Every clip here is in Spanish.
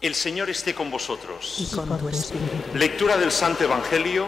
El Señor esté con vosotros. y con tu espíritu. Lectura del Santo Evangelio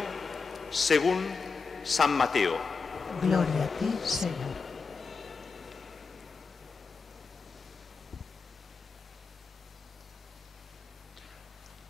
según San Mateo. Gloria a ti, Señor.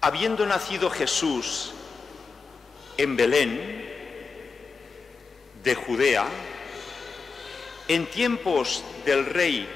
Habiendo nacido Jesús en Belén de Judea, en tiempos del rey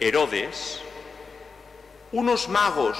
Herodes, unos magos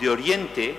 de Oriente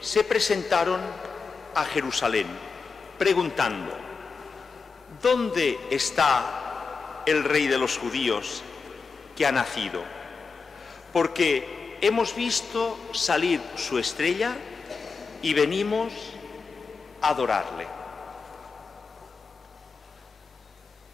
se presentaron a Jerusalén preguntando, ¿dónde está el rey de los judíos que ha nacido? Porque hemos visto salir su estrella y venimos a adorarle.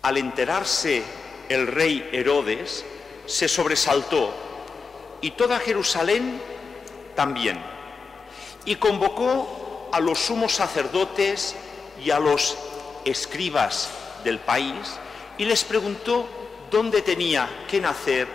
Al enterarse el rey Herodes, se sobresaltó y toda Jerusalén también, y convocó a los sumos sacerdotes y a los escribas del país y les preguntó dónde tenía que nacer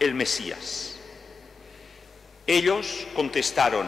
el Mesías. Ellos contestaron,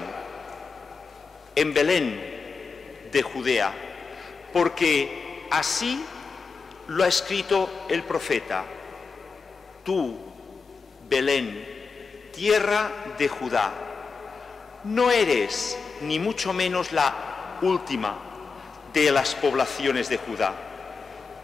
en Belén de Judea, porque así lo ha escrito el profeta, tú, Belén, tierra de Judá, no eres ni mucho menos la última de las poblaciones de Judá,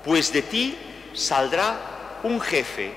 pues de ti saldrá un jefe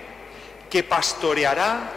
que pastoreará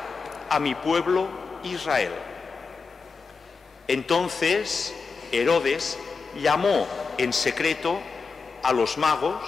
a mi pueblo Israel. Entonces Herodes llamó en secreto a los magos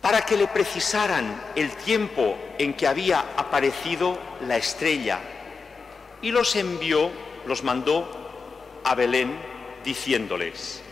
para que le precisaran el tiempo en que había aparecido la estrella y los envió, los mandó a Belén diciéndoles,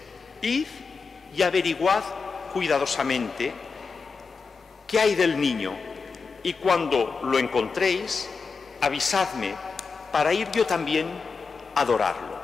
id y averiguad cuidadosamente qué hay del niño y cuando lo encontréis, avisadme para ir yo también a adorarlo.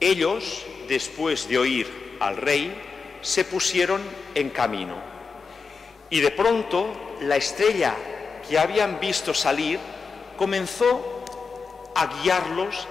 Ellos, después de oír al rey, se pusieron en camino. Y de pronto la estrella que habían visto salir comenzó a guiarlos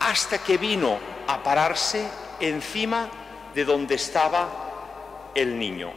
hasta que vino a pararse encima de donde estaba el niño.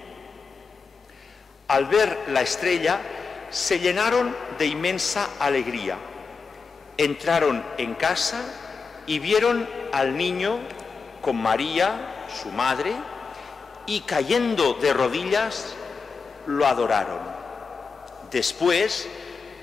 Al ver la estrella, se llenaron de inmensa alegría. Entraron en casa y vieron al niño con María, su madre, y cayendo de rodillas, lo adoraron. Después,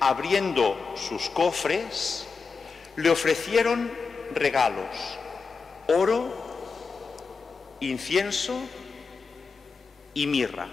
abriendo sus cofres, le ofrecieron regalos, oro, incienso y mirra.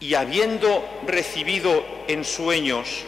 Y habiendo recibido en sueños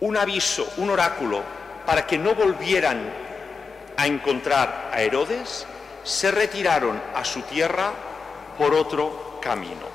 un aviso, un oráculo, para que no volvieran a encontrar a Herodes, se retiraron a su tierra por otro camino.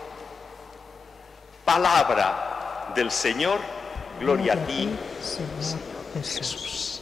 Palabra del Señor, gloria a ti, Señor Jesús.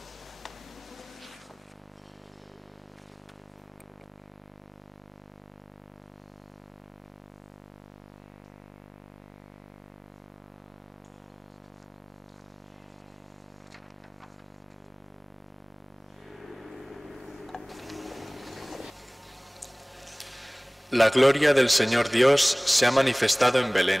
La gloria del Señor Dios se ha manifestado en Belén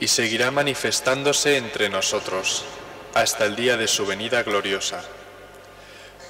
y seguirá manifestándose entre nosotros hasta el día de su venida gloriosa.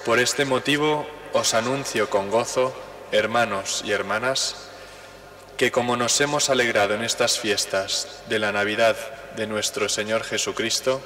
Por este motivo os anuncio con gozo, hermanos y hermanas, que como nos hemos alegrado en estas fiestas de la Navidad de nuestro Señor Jesucristo,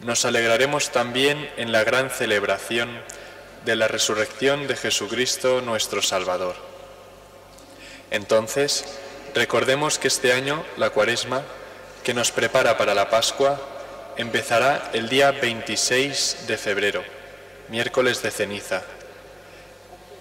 nos alegraremos también en la gran celebración de la resurrección de Jesucristo nuestro Salvador. Entonces, recordemos que este año la cuaresma, que nos prepara para la Pascua, empezará el día 26 de febrero, miércoles de ceniza,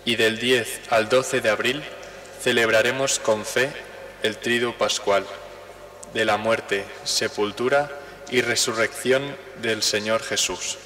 y del 10 al 12 de abril celebraremos con fe el triduo pascual de la muerte, sepultura y resurrección del Señor Jesús.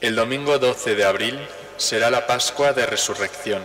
El domingo 12 de abril será la Pascua de Resurrección,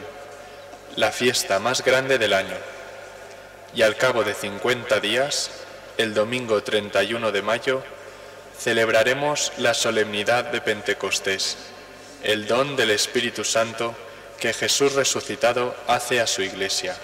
la fiesta más grande del año, y al cabo de 50 días el domingo 31 de mayo, celebraremos la solemnidad de Pentecostés, el don del Espíritu Santo que Jesús resucitado hace a su iglesia.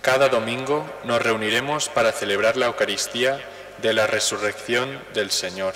Cada domingo nos reuniremos para celebrar la Eucaristía de la resurrección del Señor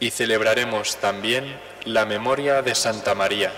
y celebraremos también la memoria de Santa María,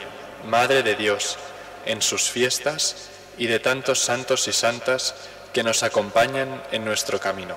Madre de Dios, en sus fiestas y de tantos santos y santas que nos acompañan en nuestro camino.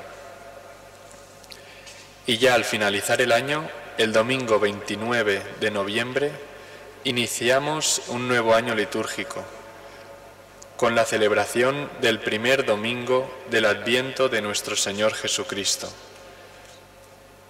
Y ya al finalizar el año, el domingo 29 de noviembre, iniciamos un nuevo año litúrgico con la celebración del primer domingo del Adviento de nuestro Señor Jesucristo.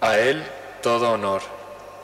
A Él todo honor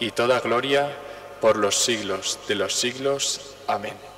y toda gloria por los siglos de los siglos. Amén.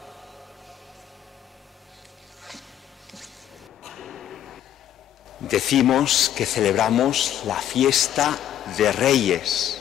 Decimos que celebramos la fiesta de reyes.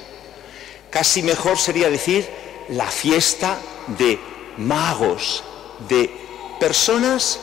Casi mejor sería decir la fiesta de magos, de personas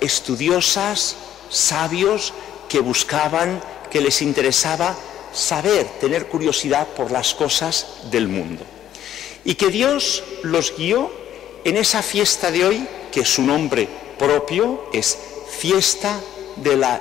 estudiosas, sabios, que buscaban, que les interesaba saber, tener curiosidad por las cosas del mundo. Y que Dios los guió en esa fiesta de hoy, que su nombre propio es fiesta de la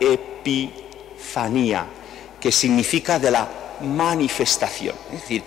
Epifanía, que significa de la manifestación. Es decir,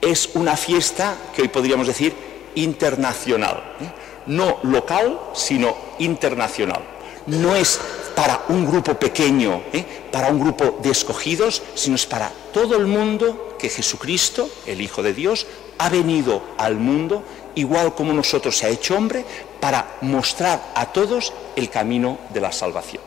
es una fiesta que hoy podríamos decir internacional, ¿eh? no local, sino internacional. No es para un grupo pequeño, ¿eh? para un grupo de escogidos, sino es para todo el mundo que Jesucristo, el Hijo de Dios, ha venido al mundo, igual como nosotros se ha hecho hombre, para mostrar a todos el camino de la salvación.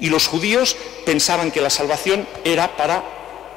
Y los judíos pensaban que la salvación era para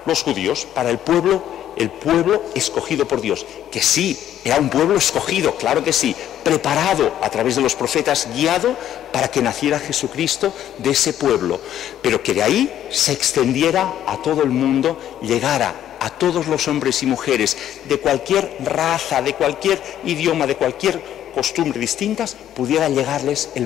los judíos, para el pueblo, el pueblo escogido por Dios. Que sí, era un pueblo escogido, claro que sí, preparado a través de los profetas, guiado para que naciera Jesucristo de ese pueblo, pero que de ahí se extendiera a todo el mundo, llegara a todos los hombres y mujeres de cualquier raza, de cualquier idioma, de cualquier costumbre distintas, pudiera llegarles el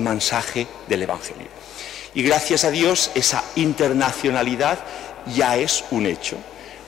mensaje del Evangelio. Y gracias a Dios esa internacionalidad ya es un hecho.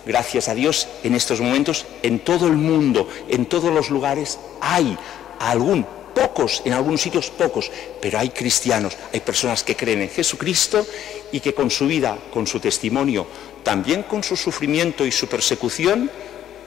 Gracias a Dios en estos momentos en todo el mundo, en todos los lugares hay algún, pocos, en algunos sitios pocos, pero hay cristianos, hay personas que creen en Jesucristo y que con su vida, con su testimonio, también con su sufrimiento y su persecución,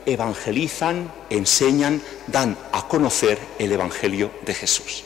evangelizan, enseñan, dan a conocer el Evangelio de Jesús.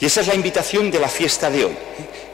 Y esa es la invitación de la fiesta de hoy.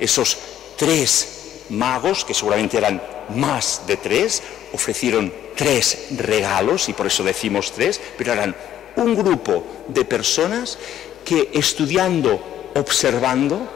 Esos tres magos, que seguramente eran más de tres, ofrecieron tres regalos, y por eso decimos tres, pero eran un grupo de personas que estudiando, observando,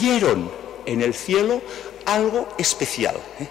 vieron en el cielo algo especial. ¿eh?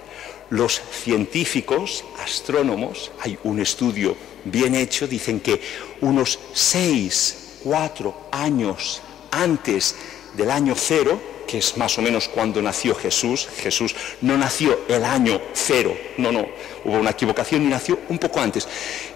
Los científicos, astrónomos, hay un estudio bien hecho, dicen que unos seis, cuatro años antes del año cero, que es más o menos cuando nació Jesús. Jesús no nació el año cero, no, no, hubo una equivocación y nació un poco antes.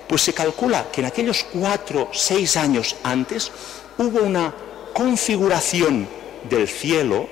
Pues se calcula que en aquellos cuatro, seis años antes hubo una configuración del cielo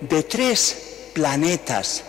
de tres planetas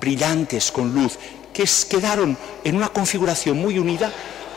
brillantes con luz que quedaron en una configuración muy unida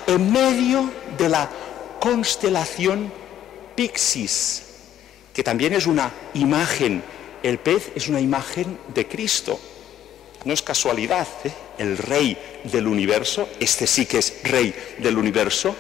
en medio de la constelación Pixis, que también es una imagen el pez es una imagen de Cristo. No es casualidad, ¿eh? el rey del universo, este sí que es rey del universo,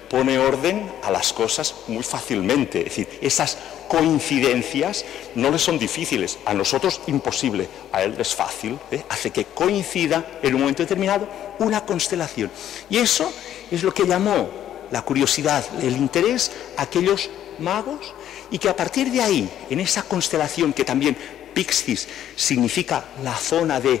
pone orden a las cosas muy fácilmente. Es decir, esas coincidencias no le son difíciles, a nosotros imposible, a él es fácil, ¿eh? hace que coincida en un momento determinado una constelación. Y eso es lo que llamó la curiosidad, el interés a aquellos magos y que a partir de ahí, en esa constelación que también Pixis significa la zona de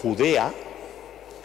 Judea,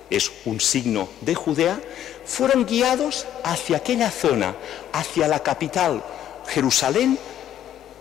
es un signo de Judea, fueron guiados hacia aquella zona, hacia la capital, Jerusalén,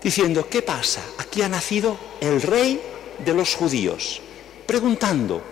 diciendo, ¿qué pasa? Aquí ha nacido el rey de los judíos. Preguntando,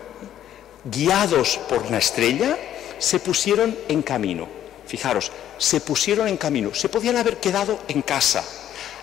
guiados por la estrella, se pusieron en camino. Fijaros, se pusieron en camino. Se podían haber quedado en casa,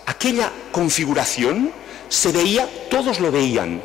aquella configuración se veía, todos lo veían,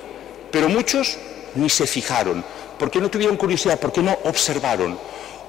pero muchos ni se fijaron, porque no tuvieron curiosidad, porque no observaron.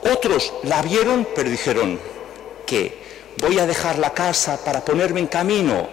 Otros la vieron, pero dijeron, ¿qué? ¿Voy a dejar la casa para ponerme en camino?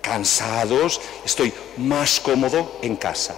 Cansados, estoy más cómodo en casa.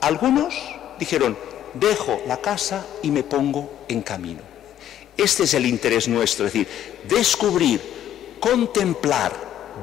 Algunos dijeron, dejo la casa y me pongo en camino. Este es el interés nuestro, es decir, descubrir, contemplar,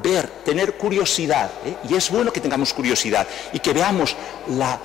ver, tener curiosidad. ¿eh? Y es bueno que tengamos curiosidad y que veamos la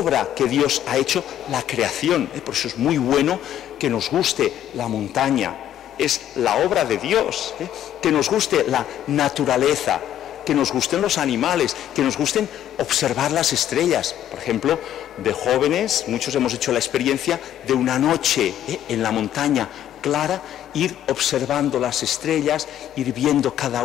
obra que Dios ha hecho, la creación. ¿eh? Por eso es muy bueno que nos guste la montaña, es la obra de Dios, ¿eh? que nos guste la naturaleza, que nos gusten los animales, que nos gusten observar las estrellas. Por ejemplo, de jóvenes, muchos hemos hecho la experiencia de una noche en la montaña clara, ir observando las estrellas, ir viendo cada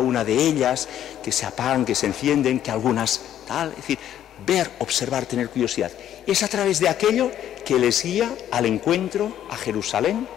una de ellas, que se apagan, que se encienden, que algunas tal, es decir, ver, observar, tener curiosidad. Es a través de aquello que les guía al encuentro a Jerusalén.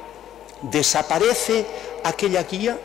Desaparece aquella guía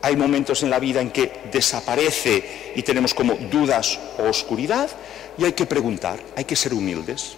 hay momentos en la vida en que desaparece y tenemos como dudas o oscuridad y hay que preguntar, hay que ser humildes.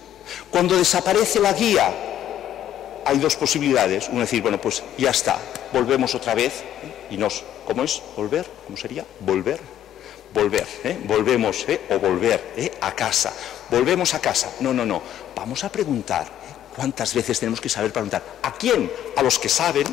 Cuando desaparece la guía, hay dos posibilidades. Uno decir, bueno, pues ya está, volvemos otra vez y nos, ¿cómo es? ¿Volver? ¿Cómo sería? Volver. Volver, ¿eh? volvemos ¿eh? o volver ¿eh? a casa. Volvemos a casa. No, no, no. Vamos a preguntar. ¿Cuántas veces tenemos que saber preguntar? ¿A quién? A los que saben,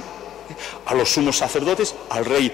a los sumos sacerdotes, al rey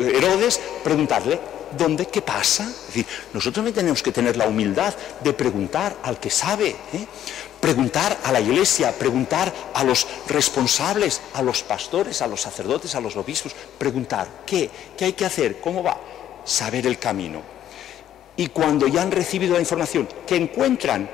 Herodes, preguntarle, ¿dónde? ¿Qué pasa? Es decir, nosotros tenemos que tener la humildad de preguntar al que sabe, ¿eh? Preguntar a la iglesia, preguntar a los responsables, a los pastores, a los sacerdotes, a los obispos, preguntar, ¿qué? ¿Qué hay que hacer? ¿Cómo va? Saber el camino. Y cuando ya han recibido la información que encuentran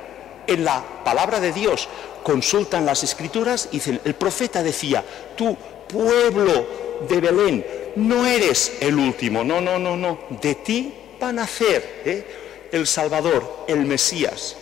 en la palabra de Dios, consultan las escrituras y dicen, el profeta decía, tú pueblo de Belén, no eres el último, no, no, no, no, de ti va a nacer ¿eh? el Salvador, el Mesías.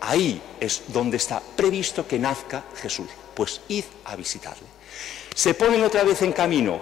Ahí es donde está previsto que nazca Jesús. Pues id a visitarle. Se ponen otra vez en camino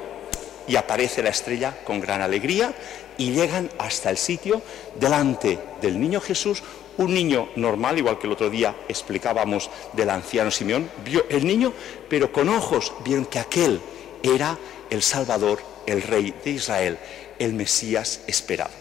y aparece la estrella con gran alegría y llegan hasta el sitio delante del niño Jesús. Un niño normal, igual que el otro día explicábamos del anciano Simeón, vio el niño, pero con ojos vieron que aquel era el Salvador, el Rey de Israel, el Mesías esperado.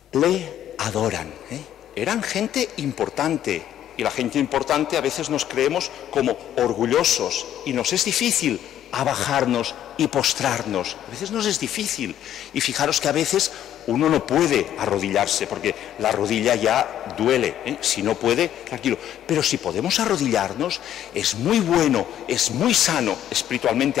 Le adoran. ¿eh? Eran gente importante, y la gente importante a veces nos creemos como orgullosos y nos es difícil abajarnos y postrarnos. A veces nos es difícil. Y fijaros que a veces uno no puede arrodillarse porque la rodilla ya duele. ¿eh? Si no puede, tranquilo. Pero si podemos arrodillarnos, es muy bueno, es muy sano, espiritualmente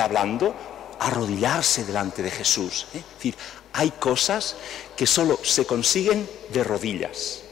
hablando, arrodillarse delante de Jesús. ¿eh? Es decir, hay cosas que solo se consiguen de rodillas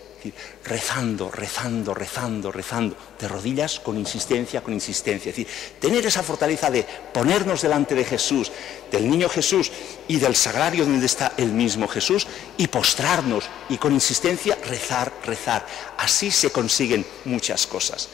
rezando, rezando, rezando, rezando, de rodillas con insistencia, con insistencia. Es decir, tener esa fortaleza de ponernos delante de Jesús, del niño Jesús y del sagrario donde está el mismo Jesús y postrarnos y con insistencia rezar, rezar. Así se consiguen muchas cosas.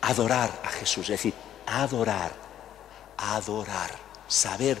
Adorar a Jesús, es decir, adorar, adorar, saber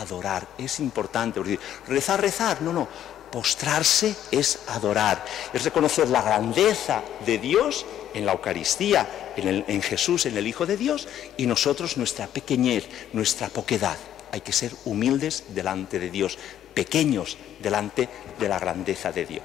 adorar. Es importante. Rezar, rezar, no, no Postrarse es adorar, es reconocer la grandeza de Dios en la Eucaristía, en, Jesús, en el Hijo de Dios, y nosotros nuestra pequeñez, nuestra poquedad. Hay que ser humildes delante de Dios, pequeños delante de la grandeza de Dios.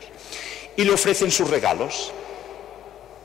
Y le ofrecen sus regalos.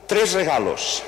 Tres regalos,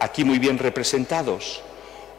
aquí muy bien representados.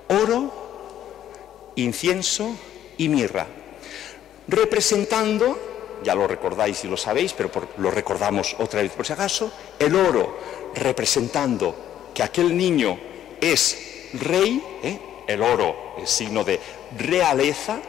Oro, incienso y mirra. Representando ya lo recordáis y lo sabéis, pero lo recordamos otra vez. Por si acaso, el oro representando que aquel niño es rey, ¿eh? el oro es signo de realeza,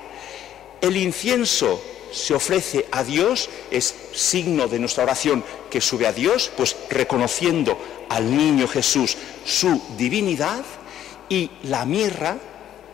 el incienso se ofrece a Dios, es signo de nuestra oración que sube a Dios, pues reconociendo al niño Jesús su divinidad, y la mirra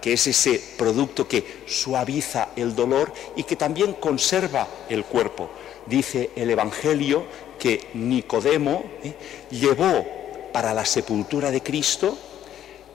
que es ese producto que suaviza el dolor y que también conserva el cuerpo. Dice el Evangelio que Nicodemo ¿eh? llevó para la sepultura de Cristo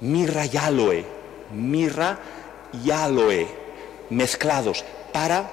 mirra y aloe, mirra y aloe, mezclados para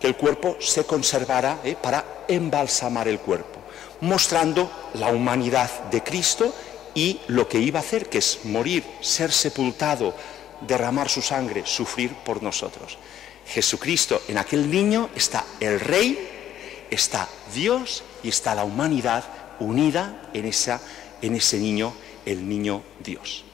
que el cuerpo se conservara ¿eh? para embalsamar el cuerpo, mostrando la humanidad de Cristo y lo que iba a hacer, que es morir, ser sepultado, derramar su sangre, sufrir por nosotros. Jesucristo, en aquel niño está el Rey, está Dios y está la humanidad unida en, esa, en ese niño, el niño Dios.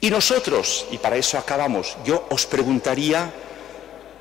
Y nosotros, y para eso acabamos, yo os preguntaría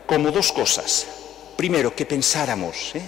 como dos cosas. Primero, que pensáramos, ¿eh?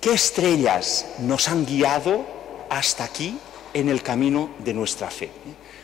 ¿qué estrellas nos han guiado hasta aquí en el camino de nuestra fe?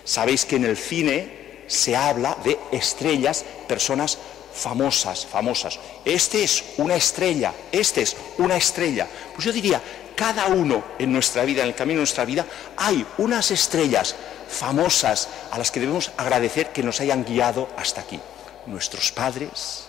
Sabéis que en el cine se habla de estrellas, personas famosas, famosas. Este es una estrella, este es una estrella. Pues yo diría, cada uno en nuestra vida, en el camino de nuestra vida, hay unas estrellas famosas a las que debemos agradecer que nos hayan guiado hasta aquí. Nuestros padres,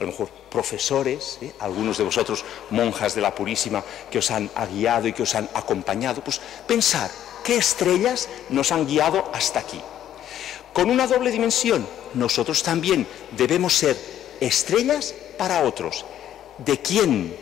a lo mejor profesores, ¿eh? algunos de vosotros monjas de la Purísima que os han guiado y que os han acompañado, pues pensar qué estrellas nos han guiado hasta aquí. Con una doble dimensión, nosotros también debemos ser estrellas para otros. ¿De quién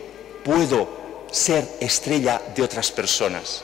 puedo ser estrella de otras personas?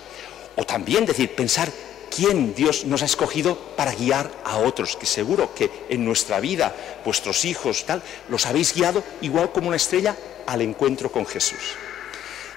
O también decir, pensar quién Dios nos ha escogido para guiar a otros, que seguro que en nuestra vida, vuestros hijos, tal, los habéis guiado igual como una estrella al encuentro con Jesús.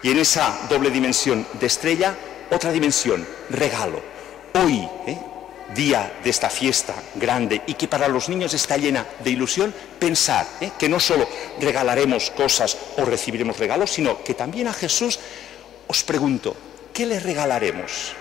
Y en esa doble dimensión de estrella, otra dimensión, regalo. Hoy, ¿eh? Día de esta fiesta grande y que para los niños está llena de ilusión, pensar ¿eh? que no solo regalaremos cosas o recibiremos regalos, sino que también a Jesús os pregunto, ¿qué le regalaremos?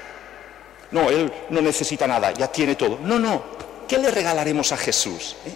No, Él no necesita nada, ya tiene todo. No, no, ¿qué le regalaremos a Jesús? ¿Eh?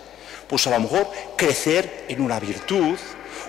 Pues a lo mejor crecer en una virtud,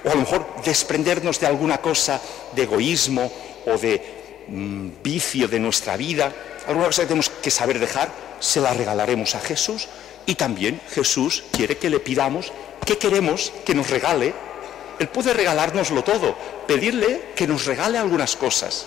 o a lo mejor desprendernos de alguna cosa de egoísmo o de mm, vicio de nuestra vida, alguna cosa que tenemos que saber dejar, se la regalaremos a Jesús y también Jesús quiere que le pidamos qué queremos que nos regale. Él puede regalárnoslo todo, pedirle que nos regale algunas cosas.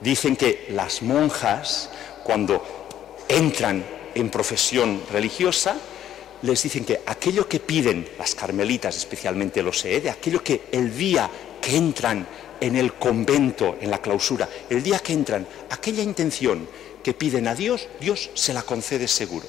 Dicen que las monjas, cuando entran en profesión religiosa, les dicen que aquello que piden, las carmelitas especialmente lo sé, de aquello que el día que entran en el convento, en la clausura, el día que entran, aquella intención que piden a Dios, Dios se la concede seguro.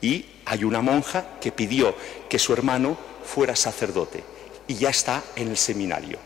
Y hay una monja que pidió que su hermano fuera sacerdote y ya está en el seminario,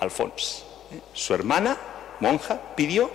Alfonso. Su hermana, monja, pidió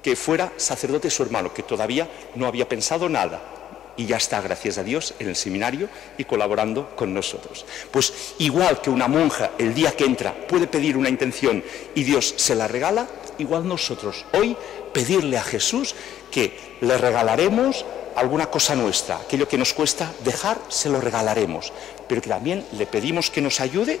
que fuera sacerdote su hermano, que todavía no había pensado nada, y ya está, gracias a Dios, en el seminario y colaborando con nosotros. Pues igual que una monja el día que entra puede pedir una intención y Dios se la regala, igual nosotros hoy pedirle a Jesús que le regalaremos alguna cosa nuestra, aquello que nos cuesta dejar, se lo regalaremos, pero que también le pedimos que nos ayude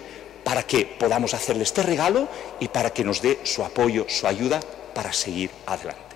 para que podamos hacerle este regalo y para que nos dé su apoyo, su ayuda para seguir adelante.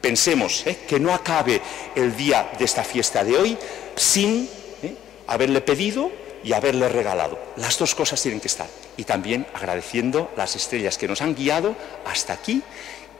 Pensemos ¿eh? que no acabe el día de esta fiesta de hoy sin ¿eh? haberle pedido y haberle regalado. Las dos cosas tienen que estar. Y también agradeciendo las estrellas que nos han guiado hasta aquí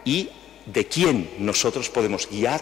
y de quién nosotros podemos guiar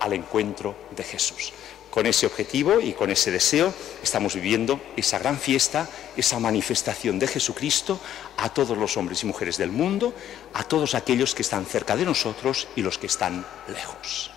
al encuentro de Jesús. Con ese objetivo y con ese deseo estamos viviendo esa gran fiesta, esa manifestación de Jesucristo a todos los hombres y mujeres del mundo, a todos aquellos que están cerca de nosotros y los que están lejos.